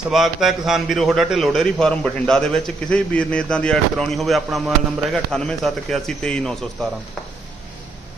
ਸਵਾਗਤ ਹੈ ਕਿਸਾਨ ਵੀਰੋ, ਤੁਹਾਡਾ ਢਿੱਲੋਂ ਡੇਅਰੀ ਫਾਰਮ ਬਠਿੰਡਾ ਦੇ ਵਿੱਚ। ਕਿਸੇ ਵੀ ਵੀਰ ਨੇ ਇਦਾਂ ਦੀ ਐਡ ਕਰਾਉਣੀ ਹੋਵੇ, ਆਪਣਾ ਮੋਬਾਈਲ ਨੰਬਰ ਹੈਗਾ 9871823917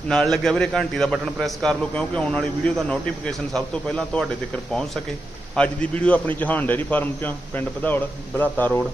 ਨਾਲ ਲੱਗਿਆ ਵੀਰੇ, ਘੰਟੀ ਦਾ ਬਟਨ ਪ੍ਰੈਸ ਕਰ ਲਓ, ਕਿਉਂਕਿ ਆਉਣ ਵਾਲੀ ਵੀਡੀਓ ਦਾ ਨੋਟੀਫਿਕੇਸ਼ਨ ਸਭ ਤੋਂ ਪਹਿਲਾਂ ਤੁਹਾਡੇ ਤੱਕ ਪਹੁੰਚ ਸਕੇ। ਅੱਜ ਦੀ ਵੀਡੀਓ ਆਪਣੀ ਚੌਹਾਨ ਡੇਅਰੀ ਫਾਰਮ ਤੋਂ ਪਿੰਡ ਵਧੌੜ ਬਧਾਤਾ ਰੋਡ।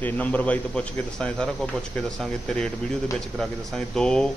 ਤੇ ਨੰਬਰ ਬਾਈ ਤੋਂ ਪੁੱਛ ਕੇ ਦੱਸਾਂਗੇ, ਸਾਰਾ ਕੁਝ ਪੁੱਛ ਕੇ ਦੱਸਾਂਗੇ ਤੇ ਰੇਟ ਵੀਡੀਓ ਦੇ ਵਿੱਚ ਕਰਾ ਕੇ ਦੱਸਾਂਗੇ। ਦੋ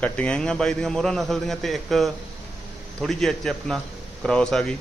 ਕੱਟੀਆਂ ਆਈਆਂ ਬਾਈ ਦੀਆਂ, ਮੋਹਰਾਂ ਨਸਲ ਦੀਆਂ ਤੇ ਇੱਕ ਥੋੜੀ ਜਿਹੀ ਐਚ ਆਪਣਾ ਕ੍ਰਾਸ ਆ ਗਈ,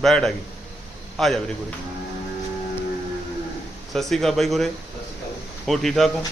ਬੈਡ ਆ ਗਈ। ਆ ਜਾ ਵੀਰੇ ਗੁਰੇ। ਸਤਿ ਸ਼੍ਰੀ ਅਕਾਲ ਬਾਈ ਗੁਰੇ। ਹੋ ਠੀਕ ਠਾਕ ਹੋ?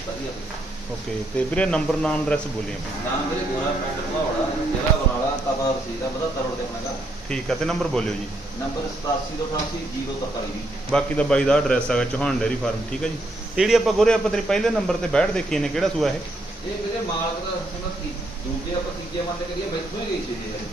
ਓਕੇ ਤੇ ਵੀਰੇ ਨੰਬਰ ਨਾਮ ਐਡਰੈਸ ਬੋਲੀ ਆਪਣਾ ਨਾਮ ਮੇਰੇ ਗੋਰਾ ਪਿੰਡ ਭਵਾੜਾ ਜ਼ਿਲ੍ਹਾ ਬਰਨਾਲਾ ਤਬਾ ਰਸੀਦ ਦਾ ਬਦਾ ਤਰੋੜ ਦੇ ਆਪਣਾ ਘਰ। ਠੀਕ ਆ ਤੇ ਨੰਬਰ ਬੋਲਿਓ ਜੀ। ਨੰਬਰ 8788 ਜੀ ਬਾਕੀ ਦਾ ਬਾਈ ਦਾ ਐਡਰੈਸ ਹੈਗਾ ਚੌਹਾਨ ਡੇਅਰੀ ਫਾਰਮ ਠੀਕ ਹੈ ਜੀ। ਤੇ ਜਿਹੜੀ ਆਪਾਂ ਗੁਰੇ ਆਪਾਂ ਤੇਰੇ ਪਹਿਲੇ ਨੰਬਰ ਤੇ ਬੈਠ ਦੇਖੀ ਨੇ ਕਿਹੜਾ ਸੂਆ ਇਹ? ਇਹ ਮੇਰੇ ਮਾਲਕ ਦਾ ਸਮਝ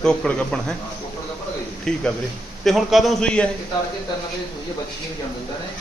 ਤੋਕੜ ਗੱਪਣ ਹੈ ਠੀਕ ਆ ਵੀਰੇ। ਤੇ ਹੁਣ ਕਦੋਂ ਸੂਈ ਹੈ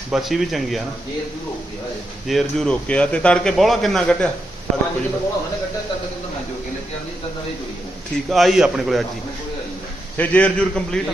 ਬੱਚੀ ਵੀ ਚੰਗੀ ਆ ਨਾ। ਜੇਰ ਜੂ ਰੋਕਿਆ ਤੇ ਤੜਕੇ ਬੋਲਾ ਕਿੰਨਾ ਕੱਢਿਆ ਠੀਕ ਆਈ ਆਪਣੇ ਕੋਲੇ ਅੱਜ ਹੀ। ਤੇ ਜੇਰ ਜੂਰ ਕੰਪਲੀਟ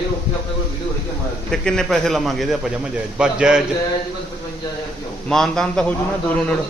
ਤੇ ਕਿੰਨੇ ਪੈਸੇ ਲਵਾਂਗੇ ਇਹਦੇ ਆਪਾਂ ਜਮਾ ਜਾਇਜ਼? ਬਸ ਜਾਇਜ਼। ਜਾਇਜ਼ ਬਸ 55000 ਰੁਪਏ ਹੋਊਗਾ। ਮਾਨਦਾਨ ਤਾਂ ਹੋ ਜੂ ਨਾ ਦੂਰੋਂ ਨੇੜੋਂ।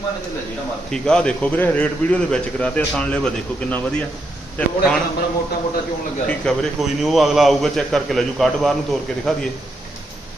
ਤਰੀਕ ਤੋਂ ਵੀ ਕਿਲੋ ਦੋਗੇ ਆਪਾਂ 20 ਮੰਨ ਕੇ ਲੈ ਜਿਹੜਾ ਮਾਰ ਠੀਕ ਆ ਦੇਖੋ ਵੀਰੇ ਰੇਟ ਵੀਡੀਓ ਦੇ ਵਿੱਚ ਕਰਾਤੇ ਆਸਾਨ ਲੈਵਾ ਦੇਖੋ ਕਿੰਨਾ ਵਧੀਆ। ਤੇ ਖਾਣ ਨੰਬਰ ਮੋਟਾ ਮੋਟਾ ਕਿਉਂ ਲੱਗਿਆ? ਠੀਕ ਆ ਵੀਰੇ ਕੋਈ ਨਹੀਂ ਉਹ ਅਗਲਾ ਆਊਗਾ ਚੈੱਕ ਕਰਕੇ ਲੈ ਜੂ ਕੱਢ ਬਾਹਰ ਨੂੰ ਤੋੜ ਕੇ ਦਿਖਾ ਦਈਏ।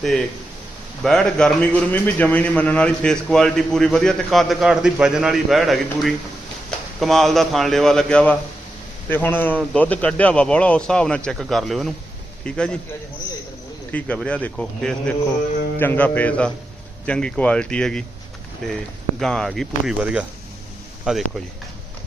ਤੇ ਬੈੜ ਗਰਮੀ ਗੁਰਮੀ ਵੀ ਜਮੀ ਨਹੀਂ ਮੰਨਣ ਵਾਲੀ ਫੇਸ ਕੁਆਲਿਟੀ ਪੂਰੀ ਵਧੀਆ ਤੇ ਕੱਦ ਕਾਠ ਦੀ ਵਜਨ ਵਾਲੀ ਬੈੜ ਹੈਗੀ ਪੂਰੀ। ਕਮਾਲ ਦਾ ਥਾਣ ਲੇਵਾ ਲੱਗਿਆ ਵਾ। ਤੇ ਹੁਣ ਦੁੱਧ ਕੱਢਿਆ ਵਾ ਬੋਲਾ ਉਸ ਹਿਸਾਬ ਨਾਲ ਚੈੱਕ ਕਰ ਲਿਓ ਇਹਨੂੰ। ਠੀਕ ਆ ਜੀ? ਠੀਕ ਆ ਵੀਰੇ ਆ ਦੇਖੋ ਫੇਸ ਦੇਖੋ ਚੰਗਾ ਫੇਸ ਆ। ਚੰਗੀ ਕੁਆਲਿਟੀ ਹੈਗੀ। ਤੇ ਗਾਂ ਆ ਗਈ ਪੂਰੀ ਵਧੀਆ। ਆ ਦੇਖੋ ਜੀ।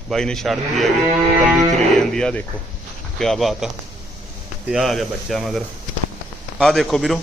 ਬਾਈ ਨੇ ਛੱਡਤੀ ਹੈਗੀ ਕੱਲੀ ਤੁਰੀ ਜਾਂਦੀ ਆ ਦੇਖੋ ਕੀ ਬਾਤ ਆ। ਤੇ ਆ ਗਿਆ ਬੱਚਾ ਮਗਰ। ਆ ਦੇਖੋ ਵੀਰੋ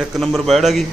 ਇੱਕ ਨੰਬਰ ਬੈੜ ਹੈਗੀ।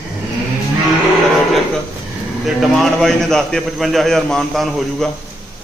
ਤੇ ਡਿਮਾਂਡ ਬਾਈ ਨੇ ਦੱਸਤੀ ਆ 55000 ਮਾਨਤਾਨ ਹੋ ਜਾਊਗਾ।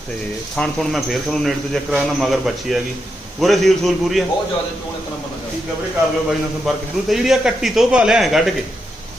ਤੇ ਖਾਣ ਥੋਣ ਮੈਂ ਫੇਰ ਤੁਹਾਨੂੰ ਨੇਟ ਤੋਂ ਚੈੱਕ ਕਰਾਉਣਾ ਮਗਰ ਬੱਚੀ ਹੈਗੀ। ਗੁਰੇ ਸੀਲ ਸੂਲ ਪੂਰੀ ਆ? ਬਹੁਤ ਜ਼ਿਆਦਾ ਚੋਣ ਇੱਕ ਨੰਬਰ ਲੱਗਾ ਠੀਕ ਆ ਵੀਰੇ ਕਰ ਲਿਓ ਬਾਈ ਨਾਲ ਸੰਪਰਕ। ਜ਼ਰੂਰ ਤੇ ਜਿਹੜੀ ਆ ਕੱਟੀ ਤੋਂ ਪਾ ਲਿਆ ਕੱਢ ਕੇ।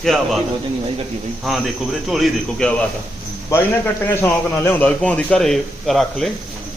ਕੀ ਬਾਤ ਬਹੁਤ ਚੰਗੀ ਵਾਈ ਕੱਟੀ ਬਈ। ਹਾਂ ਦੇਖੋ ਵੀਰੇ ਝੋਲੀ ਦੇਖੋ ਕੀ ਬਾਤ ਆ। ਬਾਈ ਨੇ ਕੱਟੀਆਂ ਸ਼ੌਂਕ ਨਾਲ ਲਿਆਉਂਦਾ ਵੀ ਭਾਉਂਦੀ ਘਰੇ ਰੱਖ ਲੈ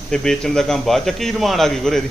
ਤੇ ਵੇਚਣ ਦਾ ਕੰਮ ਬਾਅਦ ਚ। ਕੀ ਡਿਮਾਂਡ ਆ ਗਈ ਵੀਰੇ ਦੀ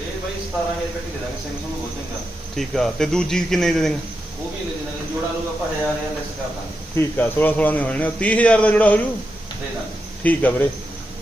ਇਹ ਬਈ 17000 ਕੱਟੀ ਦੇ ਦਾਂਗੇ ਸਿੰਘ ਨੂੰ ਬਹੁਤ ਚੰਗਾ। ਠੀਕ ਆ ਤੇ ਦੂਜੀ ਕਿੰਨੇ ਦੇ ਦੇਂਗਾ ਉਹ ਵੀ ਲੈ ਦੇਣਾ? ਜੋੜਾ ਨੂੰ ਆਪਾਂ 1000 ਹਜ਼ਾਰ ਲੈਸ ਕਰ ਦਾਂਗੇ। ਠੀਕ ਆ 16 16 ਦੇ ਹੋ ਜਾਣੇ 30000 ਦਾ ਜੁੜਾ ਹੋ ਜੂ? ਦੇ ਦਾਂਗੇ। ਠੀਕ ਆ ਵੀਰੇ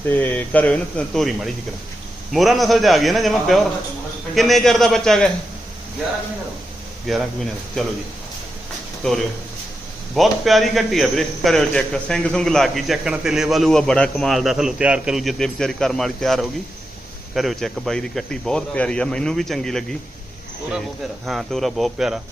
ਤੇ ਘਰੇ ਇਹਨੂੰ ਤੋਰੀ ਮਾੜੀ ਜੀ ਕਰਾ। ਮੋਰਾ ਨਸਲ ਚ ਆ ਗਈ ਹੈ ਨਾ ਜਮਾ ਪਿਓਰ? ਕਿੰਨੇ ਚਿਰ ਦਾ ਬੱਚਾ ਗਿਆ 11 ਕਿੰਨੇ ਦਾ। 11 ਕੁ ਮਹੀਨੇ ਦਾ। ਚਲੋ ਜੀ। ਤੋਰਿਓ। ਬਹੁਤ ਪਿਆਰੀ ਕੱਟੀ ਆ ਵੀਰੇ ਕਰਿਓ ਚੈੱਕ ਸਿੰਘ ਸੁੰਗ ਲਾ ਗਈ ਚੱਕਣ ਤੇ ਲੇਵਲ ਆ ਬੜਾ ਕਮਾਲ ਦਾ ਥੱਲੋਂ ਤਿਆਰ ਕਰੂ ਜਿੱਦੇ ਵਿਚਾਰੀ ਕਰਮ ਵਾਲੀ ਤਿਆਰ ਹੋ ਗਈ। ਕਰਿਓ ਚੈੱਕ ਬਾਈ ਦੀ ਕੱਟੀ ਬਹੁਤ ਪਿਆਰੀ ਆ ਮੈਨੂੰ ਵੀ ਚੰਗੀ ਲੱਗੀ। ਤੋਰਾ ਬਹੁਤ ਪਿਆਰਾ। ਹਾਂ ਤੋਰਾ ਬਹੁਤ ਪਿਆਰਾ।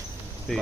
ਤੇ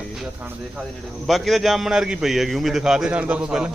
ਬਾਕੀ ਤਾਂ ਜਾਮਣ ਵਰਗੀ ਪਈ ਹੈਗੀ ਉਹ ਵੀ ਦਿਖਾ ਦੇ ਸਾਨੂੰ ਤਾਂ ਪਹਿਲਾਂ।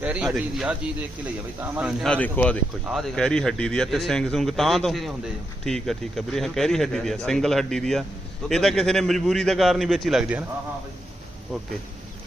ਕੈਰੀ ਹੱਡੀ ਦੀ ਆ ਚੀਜ਼ ਦੇਖ ਕੇ ਲਈ ਆ ਬਈ ਤਾਂ ਮਾਰੀ ਆ ਦੇਖੋ ਆ ਦੇਖੋ ਆਹ ਜੀ। ਦੇਖ। ਕਹਿਰੀ ਹੱਡੀ ਦੀ ਆ ਤੇ ਇਹਦੇ- ਸਿੰਘ ਸੁੰਗ ਤਾਂ ਤੋਂ। ਇਹਦੇ ਇੱਥੇ ਨਹੀਂ ਹੁੰਦੇ। ਠੀਕ ਆ ਠੀਕ ਆ ਵੀਰੇ ਇਹ ਕਹਿਰੀ ਹੱਡੀ ਦੀ ਆ ਸਿੰਗਲ ਹੱਡੀ ਦੀ ਆ। ਇਹ ਤਾਂ ਕਿਸੇ ਨੇ ਮਜਬੂਰੀ ਦਾ ਕਾਰਨ ਹੀ ਵੇਚੀ ਲੱਗਦੀ ਹੈ ਨਾ। ਹਾਂ ਹਾਂ ਬਈ। ਓਕੇ।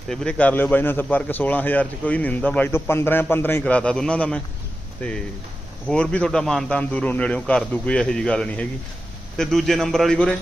ਤੇ ਵੀਰੇ ਕਰ ਲਿਓ ਬਾਈ ਨਾਲ ਸੰਪਰਕ 16000 ਚ ਕੋਈ ਨਹੀਂ ਹੁੰਦਾ। ਬਾਈ ਤੋਂ 15 15 ਹੀ ਕਰਾਤਾ ਦੋਨਾਂ ਦਾ ਮੈਂ। ਤੇ ਹੋਰ ਵੀ ਤੁਹਾਡਾ ਮਾਨਤਾਨ ਦੂਰੋਂ ਨੇੜਿਓਂ ਕਰ ਦੂ ਕੋਈ ਇਹੋ ਜੀ ਗੱਲ ਨਹੀਂ ਹੈਗੀ। ਤੇ ਦੂਜੇ ਨੰਬਰ ਵਾਲੀ ਗੁਰੇ ਆ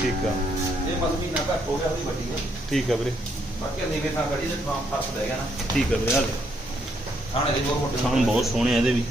ਠੀਕ ਆ। ਇਹ ਬਸ ਮਹੀਨਾ ਘੱਟ ਹੋ ਗਿਆ ਉਹਦੀ ਵੱਡੀ ਹੈ ਠੀਕ ਆ ਵੀਰੇ। ਬਾਕੀ ਨੀਵੇਂ ਥਾਂ ਖੜੀ ਤੇ ਫ਼ਰਕ ਰਹਿ ਗਿਆ ਨਾ। ਠੀਕ ਆ ਵੀਰੇ ਹਾਲੇ ਥਾਣੇ ਦੇ ਬਹੁਤ ਮੋਟੇ ਥਾਣ ਬਹੁਤ ਸੋਹਣੇ ਆ ਇਹਦੇ ਵੀ।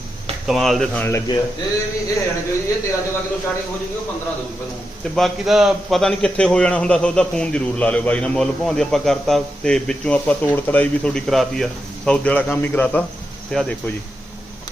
ਕਮਾਲ ਦੇ ਥਾਣ ਲੱਗੇ ਆ। ਇਹ ਵੀ ਇਹ ਰਹਿਣੇ ਚਾਹੀਦੀ ਇਹ 13 14 ਕਿਲੋ ਸਟਾਰਟਿੰਗ ਹੋ ਜੂਗੀ ਉਹ 15 ਦਊਗੀ ਤੁਹਾਨੂੰ ਤੇ ਬਾਕੀ ਦਾ ਪਤਾ ਨਹੀਂ ਕਿੱਥੇ ਹੋ ਜਾਣਾ ਹੁੰਦਾ ਸੌਦਾ ਫੋਨ ਜ਼ਰੂਰ ਲਾ ਲਿਓ ਬਾਈ ਨਾਲ ਮੁੱਲ ਭਾਉਂਦੀ ਆਪਾਂ ਕਰਤਾ ਤੇ ਵਿੱਚੋਂ ਆਪਾਂ ਤੋੜ ਤੜਾਈ ਵੀ ਤੁਹਾਡੀ ਕਰਾਤੀ ਆ ਸੌਦੇ ਵਾਲਾ ਕੰਮ ਹੀ ਕਰਾਤਾ। ਤੇ ਆ ਦੇਖੋ ਜੀ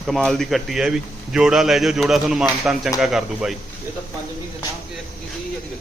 ਕਮਾਲ ਦੀ ਕੱਟੀ ਇਹ ਵੀ। ਜੋੜਾ ਲੈ ਜਾਓ ਜੋੜਾ ਤੁਹਾਨੂੰ ਮਾਨਤਾਨ ਚੰਗਾ ਕਰ ਦੂ ਬਾਈ। ਇਹ ਤਾਂ 5 ਮਹੀਨੇ ਸਾਂਭ ਕੇ ਇੱਕ ਕੀਤੀ ਇਹਦੀ ਗੱਲ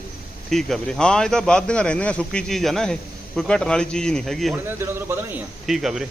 ਠੀਕ ਆ ਵੀਰੇ ਹਾਂ ਇਹ ਤਾਂ ਵੱਧਦੀਆਂ ਰਹਿੰਦੀਆਂ ਸੁੱਕੀ ਚੀਜ਼ ਆ ਨਾ ਇਹ। ਕੋਈ ਘਟਣ ਵਾਲੀ ਚੀਜ਼ ਨਹੀਂ ਹੈਗੀ ਹੁਣ ਇਹ ਇਹਨਾਂ ਦਿਨੋਂ ਦਿਨੋਂ ਵਧਣਾ ਹੀ ਆ। ਠੀਕ ਆ ਵੀਰੇ।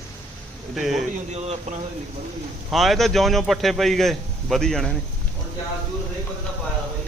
ਤੇ ਹੁੰਦੀ ਆਪਣਾ ਹਾਂ ਇਹ ਤਾਂ ਜਿਉਂ-ਜਿਉਂ ਪੱਠੇ ਪਈ ਗਏ ਵਧੀ ਜਾਣੇ ਨੇ। ਹੁਣ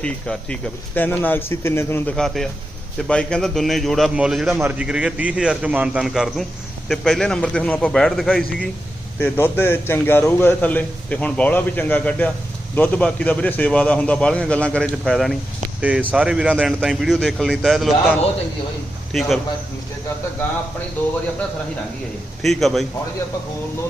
ਠੀਕ ਆ ਠੀਕ ਆ ਤਿੰਨ ਨਾਗ ਸੀ ਤਿੰਨੇ ਤੁਹਾਨੂੰ ਦਿਖਾਤੇ ਆ। ਤੇ ਬਾਈ ਕਹਿੰਦਾ ਦੋਨੇ ਜੋੜਾ ਮੁੱਲ ਜਿਹੜਾ ਮਰਜ਼ੀ ਕਰੀਏ 30000 ਚ ਮਾਨਤਾਨ ਕਰ ਦੂੰ। ਤੇ ਪਹਿਲੇ ਨੰਬਰ ਤੇ ਤੁਹਾਨੂੰ ਆਪਾਂ ਬੈਠ ਦਿਖਾਈ ਸੀਗੀ। ਤੇ ਦੁੱਧ ਚੰਗਾ ਰਹੂਗਾ ਇਹ ਥੱਲੇ। ਤੇ ਹੁਣ ਬੌਲਾ ਵੀ ਚੰਗਾ ਕੱਢਿਆ। ਦੁੱਧ ਬਾਕੀ ਦਾ ਵੀਰੇ ਸੇਵਾ ਦਾ ਹੁੰਦਾ ਬਾਹਲੀਆਂ ਗੱਲਾਂ ਕਰੇ ਚ ਫਾਇਦਾ ਨਹੀਂ। ਤੇ ਸਾਰੇ ਵੀਰਾਂ ਦਾ ਐਂਡ ਤਾਈਂ ਵੀਡੀਓ ਦੇਖਣ ਲਈ ਤਹਿ ਦਿਲੋਂ ਧੰਨ ਬਹੁਤ ਚੰਗੀ ਹੈ ਬਾਈ। ਠੀਕ ਆ। ਮਿਸਟੇਕ ਕਰਤਾ ਗਾਂ ਆਪਣੀ ਦੋ ਵਾਰੀ ਆਪਣਾ ਥਰਾ ਹੀ ਲੰਘੀ ਇਹ ਠੀਕ ਆ ਬਾਈ। ਹੁਣ ਜੇ ਆਪਾਂ ਫੋਨ ਲੋ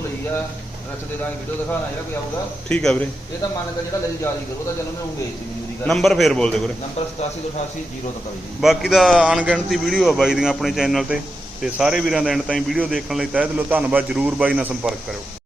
ਲਈ ਆ ਰਚ ਦੇ ਦਾਂਗੇ ਵੀਡੀਓ ਦਿਖਾਣਾ ਜਿਹੜਾ ਕੋਈ ਆਊਗਾ ਠੀਕ ਆ ਵੀਰੇ। ਇਹ ਤਾਂ ਮੰਨ ਕੇ ਜਿਹੜਾ ਲੈ ਜਾਰੀ ਕਰੋ ਤਾਂ ਚਲੋ ਮੈਂ ਉਹ ਵੇਚ ਦੀ ਮਜੂਰੀ ਕਰ ਨੰਬਰ ਫੇਰ ਬੋਲ ਦੇ ਵੀਰੇ। ਨੰਬਰ 8788 0 ਤੱਕ ਆ ਜੀ ਬਾਕੀ ਦਾ ਅਣਗਿਣਤੀ ਵੀਡੀਓ ਆ ਬਾਈ ਦੀਆਂ ਆਪਣੇ ਚੈਨਲ ਤੇ। ਤੇ ਸਾਰੇ ਵੀਰਾਂ ਦਾ ਐਂਡ ਤਾਈਂ ਵੀਡੀਓ ਦੇਖਣ ਲਈ ਤਹਿ ਦਿਲੋਂ ਧੰਨਵਾਦ। ਜਰੂਰ ਬਾਈ ਨਾਲ ਸੰਪਰਕ ਕਰਿਓ।